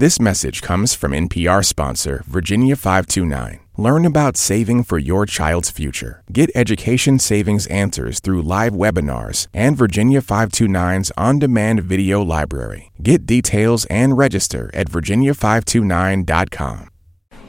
This message comes from NPR sponsor Virginia 529. Learn about saving for your child's future. Get education savings answers through live webinars and Virginia 529's on demand video library. Get details and register at virginia529.com.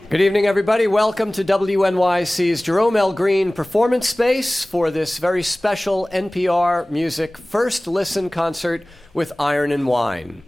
Good evening, everybody. Welcome to WNYC's Jerome L. Greene Performance Space for this very special NPR Music First Listen concert with Iron and Wine.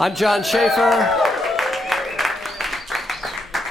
I'm John Schaefer.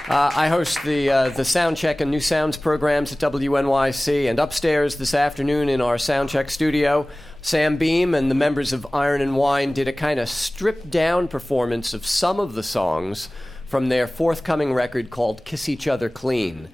Uh, I host the uh, the Soundcheck and New Sounds programs at WNYC, and upstairs this afternoon in our Soundcheck studio, Sam Beam and the members of Iron and Wine did a kind of stripped down performance of some of the songs from their forthcoming record called Kiss Each Other Clean.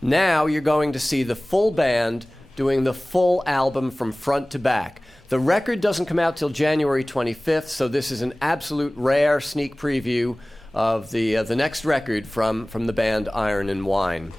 Now you're going to see the full band doing the full album from front to back. The record doesn't come out till January 25th, so this is an absolute rare sneak preview of the uh, the next record from from the band Iron and Wine.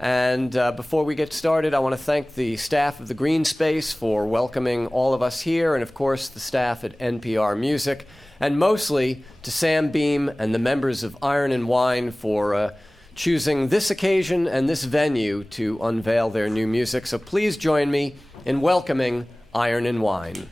And uh, before we get started, I want to thank the staff of the Greene Space for welcoming all of us here, and of course the staff at NPR Music, and mostly to Sam Beam and the members of Iron and Wine for. Uh, choosing this occasion and this venue to unveil their new music. So please join me in welcoming Iron and Wine.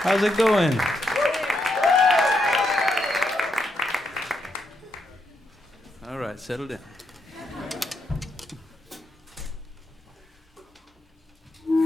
How's it going? All right, settle down.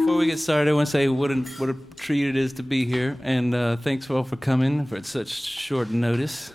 Before we get started, I want to say what a, what a treat it is to be here, and uh, thanks all for coming for such short notice.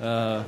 Uh,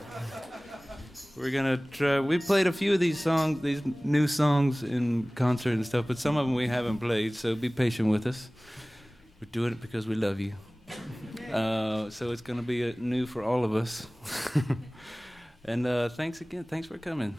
we're gonna try. We played a few of these songs, these new songs in concert and stuff, but some of them we haven't played. So be patient with us. We're doing it because we love you. Uh, so it's gonna be uh, new for all of us. and uh, thanks again. Thanks for coming.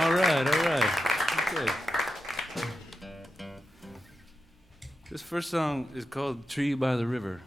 All right, all right. Okay. This first song is called Tree by the River.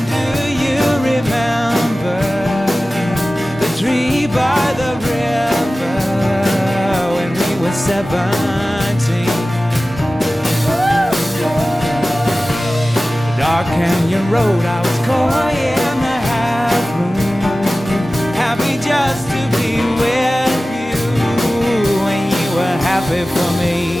me.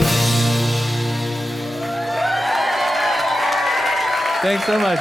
Thanks so much.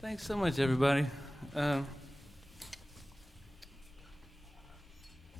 Thanks so much, everybody. Um,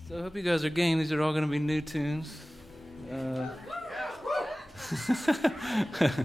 so I hope you guys are game. These are all going to be new tunes. Uh,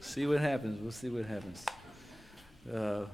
see what happens. We'll see what happens. Uh,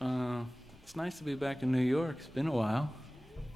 uh, it's nice to be back in New York. It's been a while.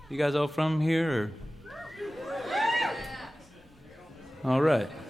You guys all from here? Or? All right.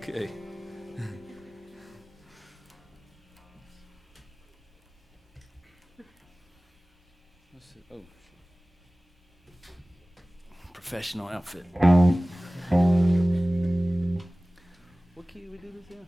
Okay. Oh, professional outfit key we do this in?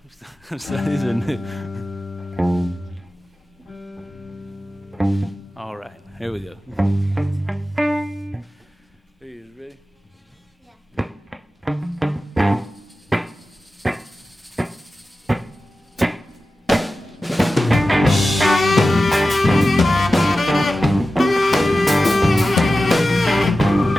I'm sorry, these are new. All right, here we go.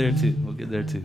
There too. We'll get there too.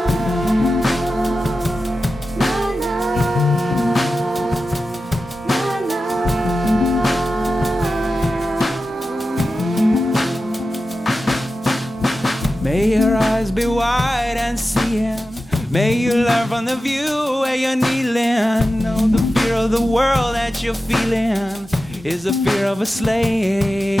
From the view where you're kneeling. Know the fear of the world that you're feeling is the fear of a slave.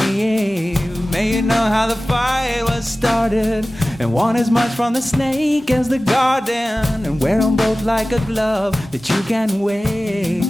May you know how the fight was started and want as much from the snake as the garden and wear them both like a glove that you can wear.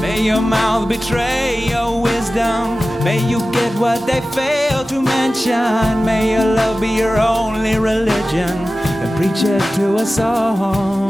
May your mouth betray your wisdom. May you get what they fail to mention. May your love be your only religion and preach it to us all.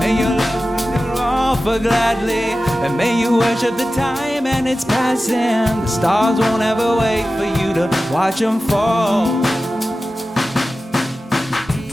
May your love offer gladly and may you worship the time and its passing. The stars won't ever wait for you to watch them fall.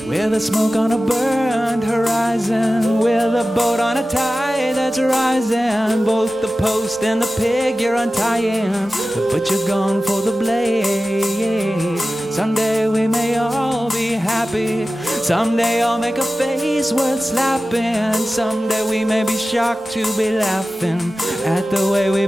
We're the smoke on a burned horizon. We're the boat on a tide that's rising. Both the post and the pig you're untying. The butcher gone for the blade. Someday we may all happy. Someday I'll make a face worth slapping. Someday we may be shocked to be laughing at the way we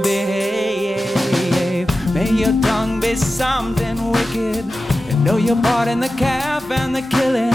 behave. May your tongue be something wicked. And know your part in the calf and the killing.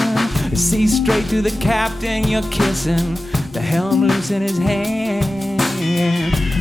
See straight through the captain you're kissing. The helm loose in his hand.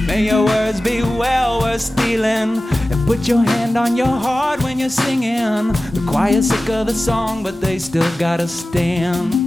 May your words be well worth stealing. Put your hand on your heart when you're singing. The choir's sick of the song, but they still gotta stand.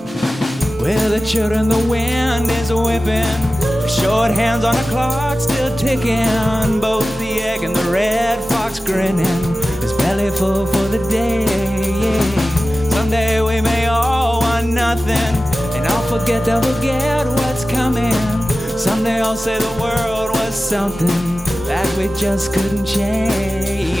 I'll say the world was something that we just couldn't change.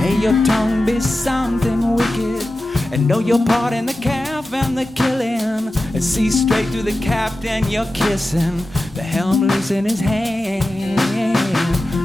May your tongue be something wicked. And know your part in the calf and the killing. And see straight through the captain you're kissing. The helm loose in his hand.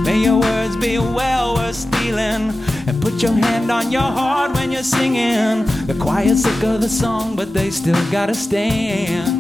May your words be well worth stealing. And put your hand on your heart when you're singing. The choir's sick of the song, but they still gotta stand.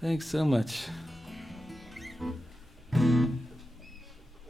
Thanks so much.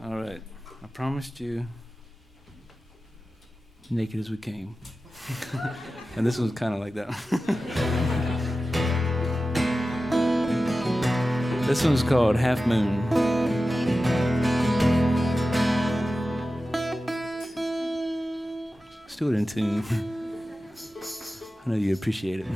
All right. I promised you naked as we came. and this one's kind of like that. this one's called Half Moon. Do it in tune. I know you appreciate it.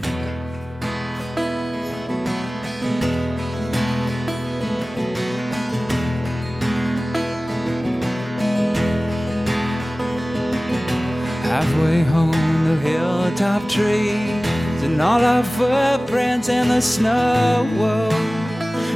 Hilltop trees and all our footprints in the snow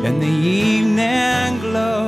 and the evening glow,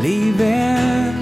leaving.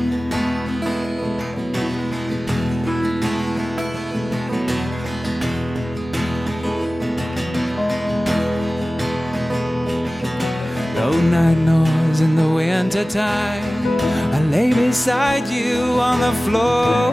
No night noise in the winter time. I lay beside you on the floor,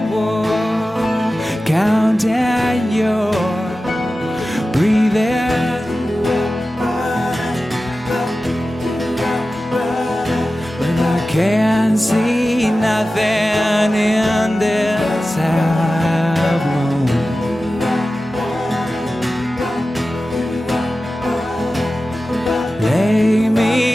counting your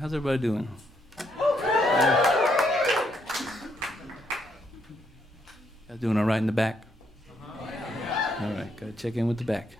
how's everybody doing? Guys doing all right in the back? All right, gotta check in with the back.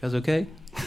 You guys okay?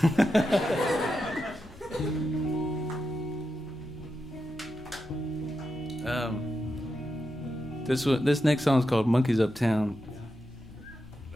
um, this one, this next song is called "Monkeys Uptown,"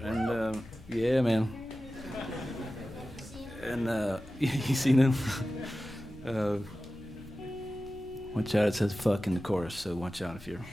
and uh, yeah, man. And uh, you seen them? uh, watch out! It says "fuck" in the chorus, so watch out if you're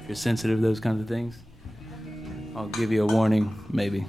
if you're sensitive to those kinds of things. I'll give you a warning, maybe.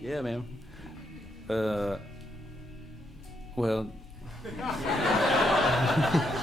Yeah, man. Uh, well.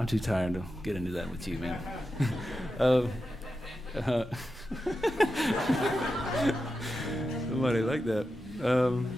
I'm too tired to get into that with you, man. um, uh, somebody like that. Um,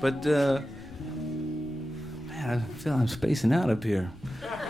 but uh, man, I feel I'm spacing out up here.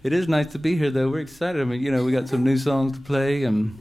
it is nice to be here, though. We're excited. I mean, you know, we got some new songs to play and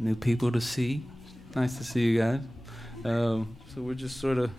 new people to see. Nice to see you guys. Um, so we're just sort of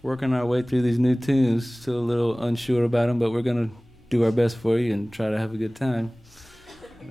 working our way through these new tunes. Still a little unsure about them, but we're gonna do our best for you and try to have a good time.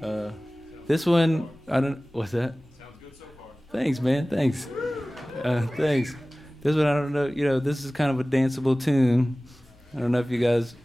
Uh, this one, I don't. What's that? Sounds good so far. Thanks, man. Thanks. Uh, thanks. This one, I don't know. You know, this is kind of a danceable tune. I don't know if you guys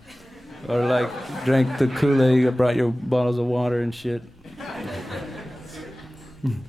are like drank the Kool Aid, brought your bottles of water and shit. Don't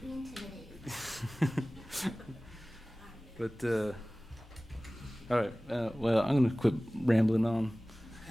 be intimidated. But uh, all right. Uh, well, I'm gonna quit rambling on.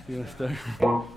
You wanna start?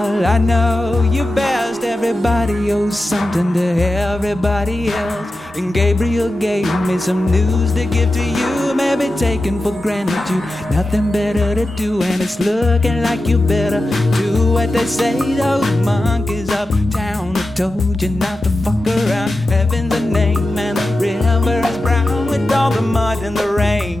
something to everybody else. And Gabriel gave me some news to give to you. Maybe taken for granted, you nothing better to do. And it's looking like you better do what they say. Those monkeys uptown have told you not to fuck around. Heaven's a name, and the river is brown with all the mud and the rain.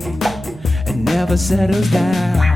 It never settles down.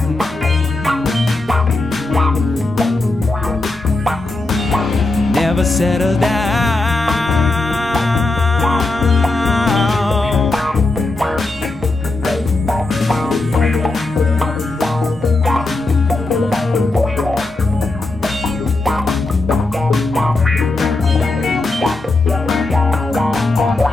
never settle down.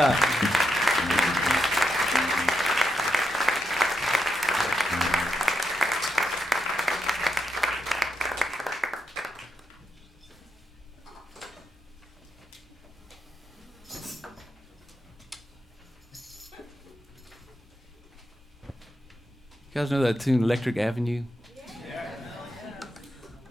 You guys know that tune, Electric Avenue?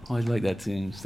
Always like that tune.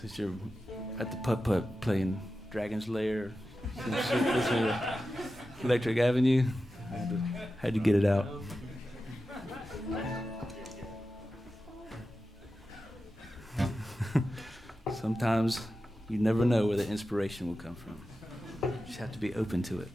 Since you're at the putt putt playing Dragon's Lair, Electric Avenue, had to, had to get it out. Sometimes you never know where the inspiration will come from. You just have to be open to it.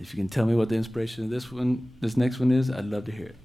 If you can tell me what the inspiration of this one, this next one is, I'd love to hear it.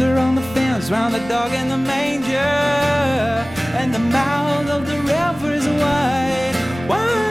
The are on the fence round the dog in the manger. And the mouth of the river is wide. wide.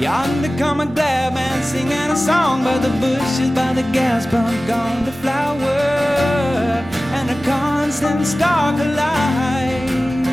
Yonder come a glad man singing a song by the bushes, by the gas pump, gone to flower, and a constant star collide.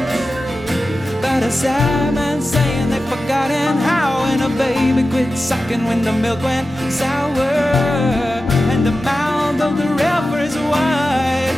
But a sad man saying they've forgotten how, and a baby quit sucking when the milk went sour, and the mouth of the river is wide.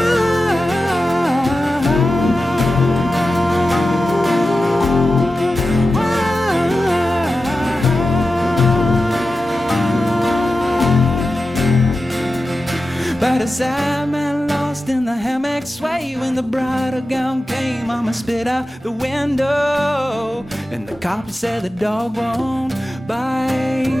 A sad man lost in the hammock sway when the bridal gown came. Mama spit out the window, and the cop said the dog won't bite.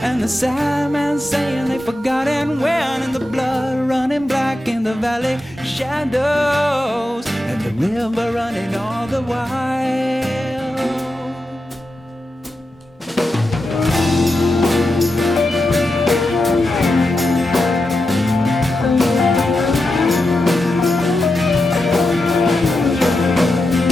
And the sad man saying they forgotten when, and the blood running black in the valley shadows, and the river running all the while.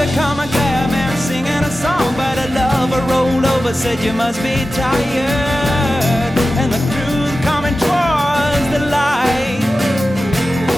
Yonder come a glad man singing a song, but a lover rolled over, said you must be tired. And the crew's coming towards the light.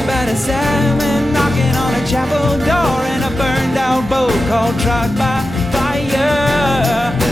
But a salmon knocking on a chapel door in a burned out boat called Truck by Fire.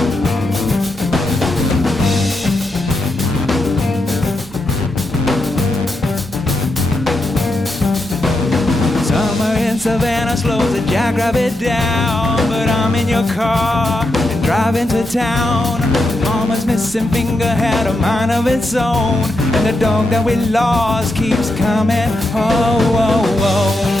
Driving to town. Mama's missing finger had a mind of its own, and the dog that we lost keeps coming. Oh, oh, oh.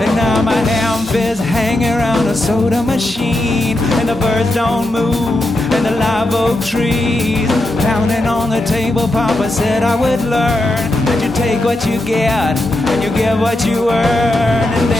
And now my ham fist hanging around a soda machine, and the birds don't move, and the live oak trees pounding on the table. Papa said I would learn that you take what you get, and you give what you earn.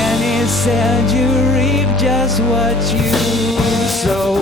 And said you reap just what you sow.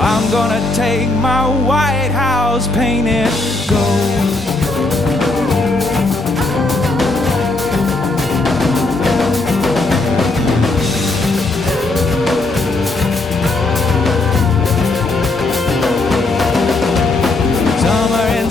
I'm gonna take my White House painted gold.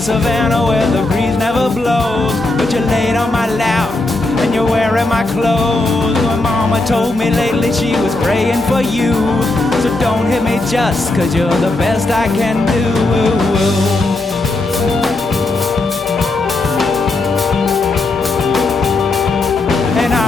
Savannah where the breeze never blows. But you're laid on my lap you're wearing my clothes. My mama told me lately she was praying for you. So don't hit me just cause you're the best I can do.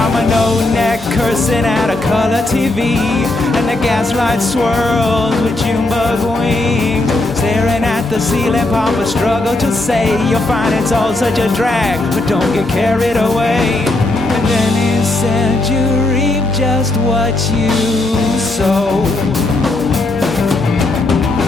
A no-neck cursing at a color TV And the gaslight swirls with Junebug wings Staring at the ceiling, Papa struggle to say You'll find it's all such a drag, but don't get carried away And said you reap just what you sow.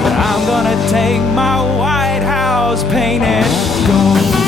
But I'm gonna take my White House painted gold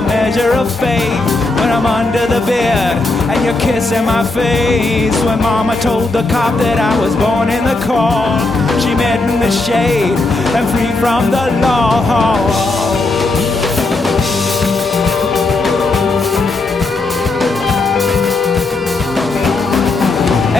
a measure of faith when I'm under the bed and you're kissing my face. When Mama told the cop that I was born in the cold, she meant in the shade and free from the law.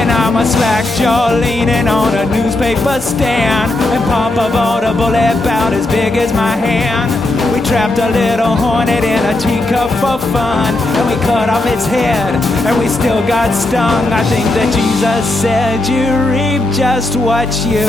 And I'm a slack jaw leaning on a newspaper stand. And Papa bought a bullet about as big as my hand. Trapped a little hornet in a teacup for fun. And we cut off its head, and we still got stung. I think that Jesus said, You reap just what you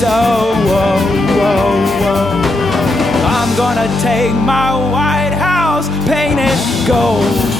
sow. Whoa, whoa, whoa. I'm gonna take my White House painted gold.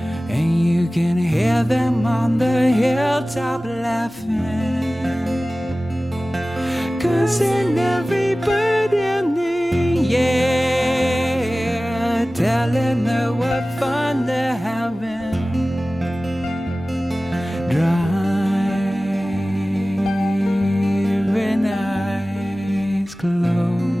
Eyes closed.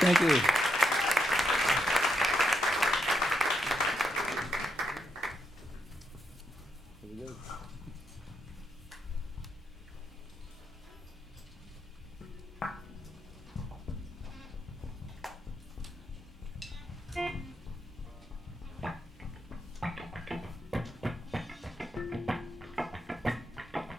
Thank you.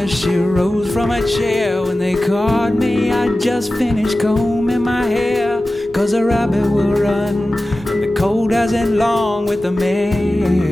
Mother, she rose from a chair. When they called me, I just finished combing my hair. Cause a rabbit will run, and the cold hasn't long with the mare.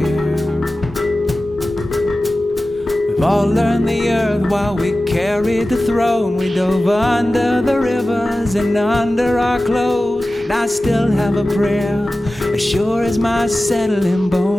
We've all learned the earth while we carried the throne. We dove under the rivers and under our clothes. And I still have a prayer, as sure as my settling bones.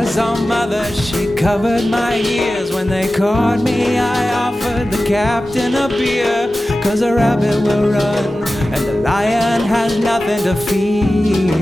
I saw mother, she covered my ears. When they caught me, I offered the captain a beer. Cause a rabbit will run, and the lion has nothing to fear.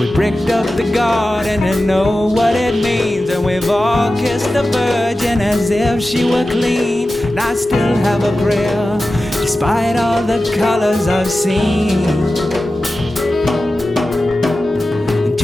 We bricked up the garden and know what it means. And we've all kissed the virgin as if she were clean. And I still have a prayer, despite all the colors I've seen.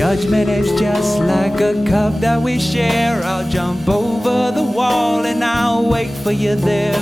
Judgment is just like a cup that we share. I'll jump over the wall and I'll wait for you there.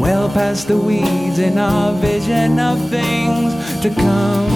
Well past the weeds in our vision of things to come.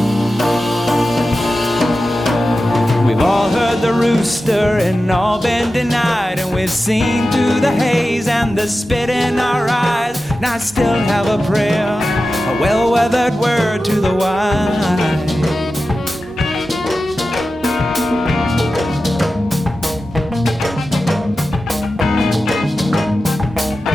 We've all heard the rooster and all been denied, and we've seen through the haze and the spit in our eyes. And I still have a prayer, a well weathered word to the wise.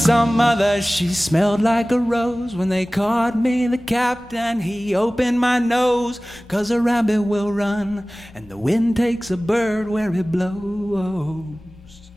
Saw mother, she smelled like a rose. When they caught me, the captain, he opened my nose. Cause a rabbit will run, and the wind takes a bird where it blows.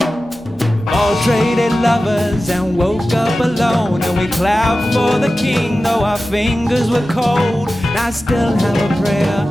All traded lovers and woke up alone, and we clapped for the king, though our fingers were cold. And I still have a prayer,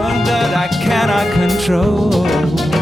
one that I cannot control.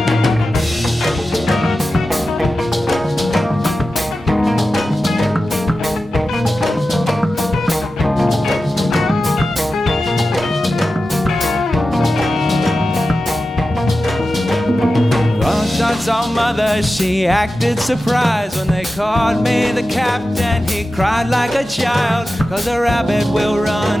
Mother, she acted surprised when they called me the captain. He cried like a child, cause a rabbit will run.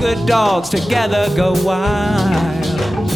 Good dogs together go wild.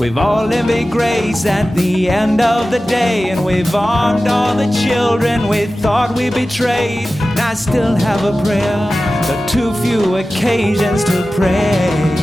We've all grace at the end of the day, and we've armed all the children we thought we betrayed. And I still have a prayer, but too few occasions to pray.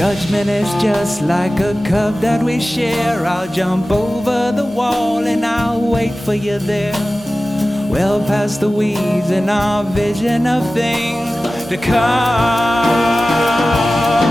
Judgment is just like a cup that we share. I'll jump over the wall and I'll wait for you there. Well past the weeds in our vision of things to come.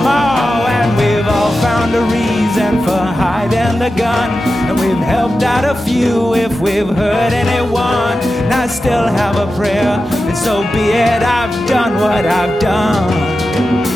Oh, and we've all found a reason for hiding the gun. And we've helped out a few if we've hurt anyone. And I still have a prayer, and so be it. I've done what I've done.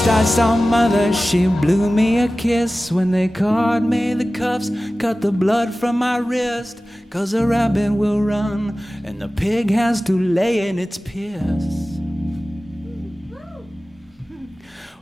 Last I saw mother, she blew me a kiss when they caught me the cuffs, cut the blood from my wrist. Cause a rabbit will run, and the pig has to lay in its piss.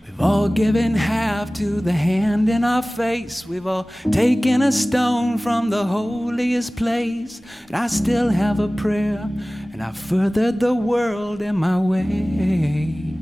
We've all given half to the hand in our face. We've all taken a stone from the holiest place. And I still have a prayer, and I've furthered the world in my way.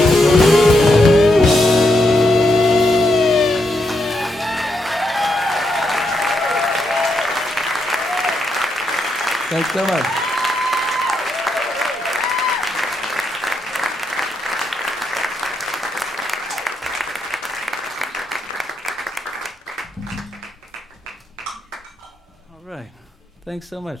Thanks so much.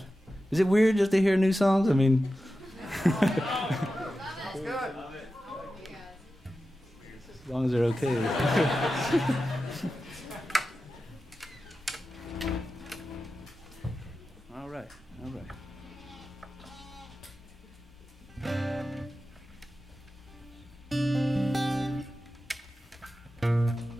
Is it weird just to hear new songs? I mean, as long as they're okay.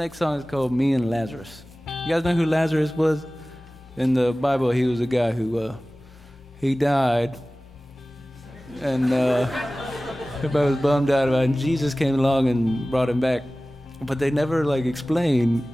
next song is called "Me and Lazarus." You guys know who Lazarus was? In the Bible, he was a guy who uh, he died, and uh, everybody was bummed out about it. And Jesus came along and brought him back, but they never like explained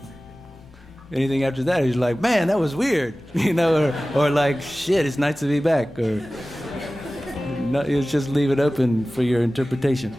anything after that. He's like, "Man, that was weird," you know, or, or like, "Shit, it's nice to be back," or no, it's just leave it open for your interpretation.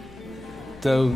So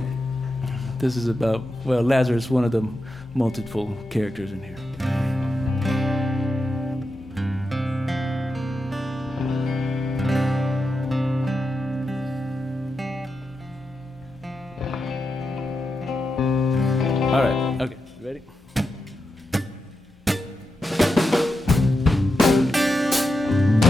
this is about well, Lazarus, one of the multiple characters in here.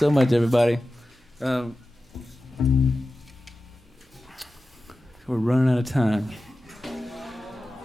So much, everybody. Um, we're running out of time.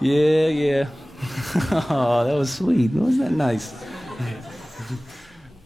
Yeah, yeah. oh, that was sweet. Wasn't that nice?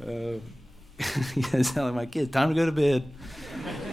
uh, yeah, sound like my kids. Time to go to bed.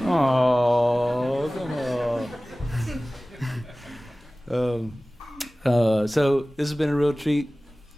Oh, come on. um, uh, so this has been a real treat.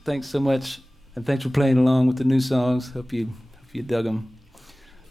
Thanks so much, and thanks for playing along with the new songs. Hope you hope you dug them.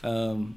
Um,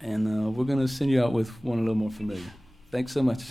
and uh, we're gonna send you out with one a little more familiar. Thanks so much.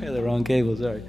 Yeah, the wrong cable. Sorry.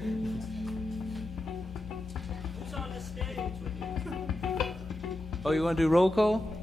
Oh, you want to do roll call?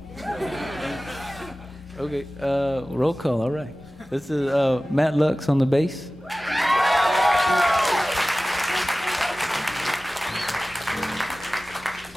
okay, uh, roll call. All right. This is uh, Matt Lux on the bass.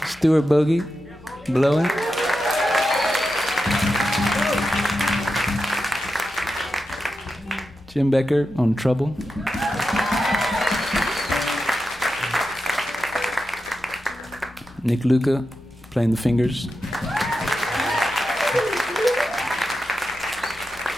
Stuart Bogie, blowing. Jim Becker on trouble. Nick Luca playing the fingers.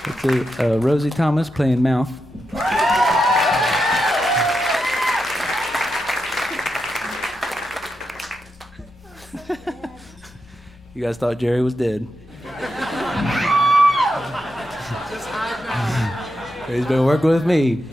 It's a, uh, Rosie Thomas playing mouth. you guys thought Jerry was dead. He's been working with me.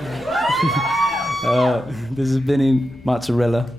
uh, this is Benny Massarella.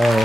Oh,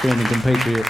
friend and compatriot.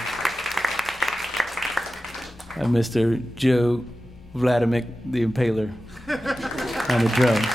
And uh, Mr. Joe Vladimir the Impaler on the drums.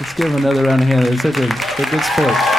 Let's give him another round of hands. They're such a, they're good sport.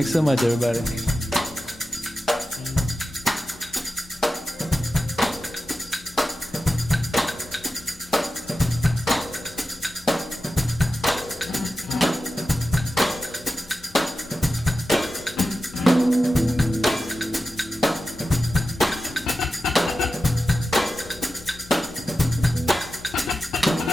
Thanks so much, everybody.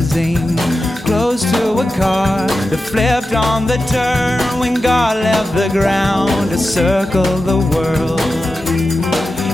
Magazine. Close to a car that flipped on the turn when God left the ground to circle the world.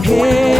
Hey,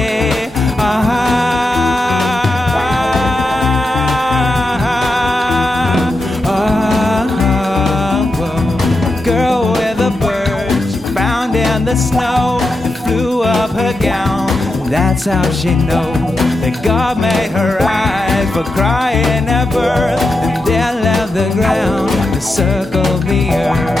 That's how she knows that God made her eyes for crying at birth and then left the ground to circle the earth.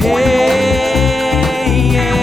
Hey, yeah,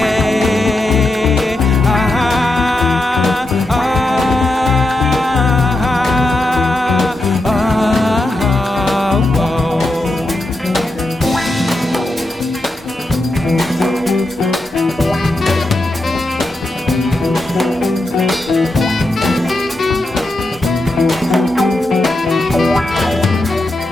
yeah, ah, ah, ah, ah,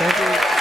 Thank you.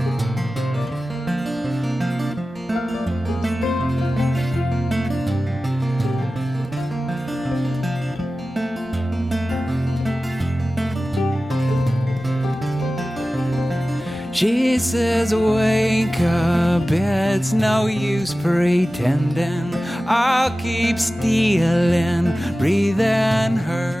Says, Wake up, it's no use pretending. I'll keep stealing, breathing her.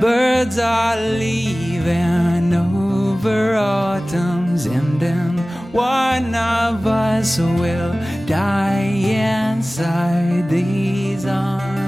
Birds are leaving over autumn's ending. One of us will die inside these arms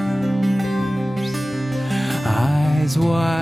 eyes wide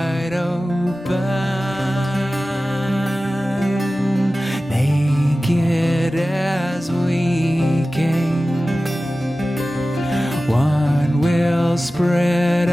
spread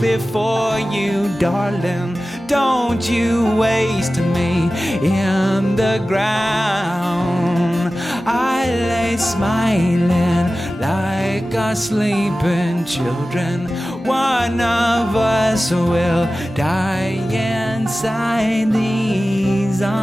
before you, darling, don't you waste me in the ground. I lay smiling like our sleeping children. One of us will die inside these arms,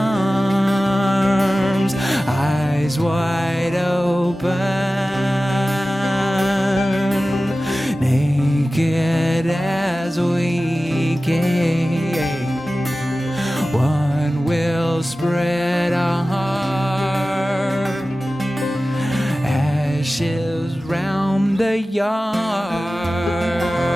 eyes wide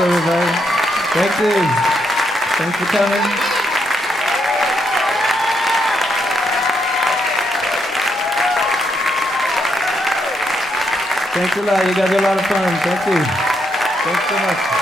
Everybody. Thank you. Thanks for coming. Thanks a lot. You guys had a lot of fun. Thank you. Thanks so much.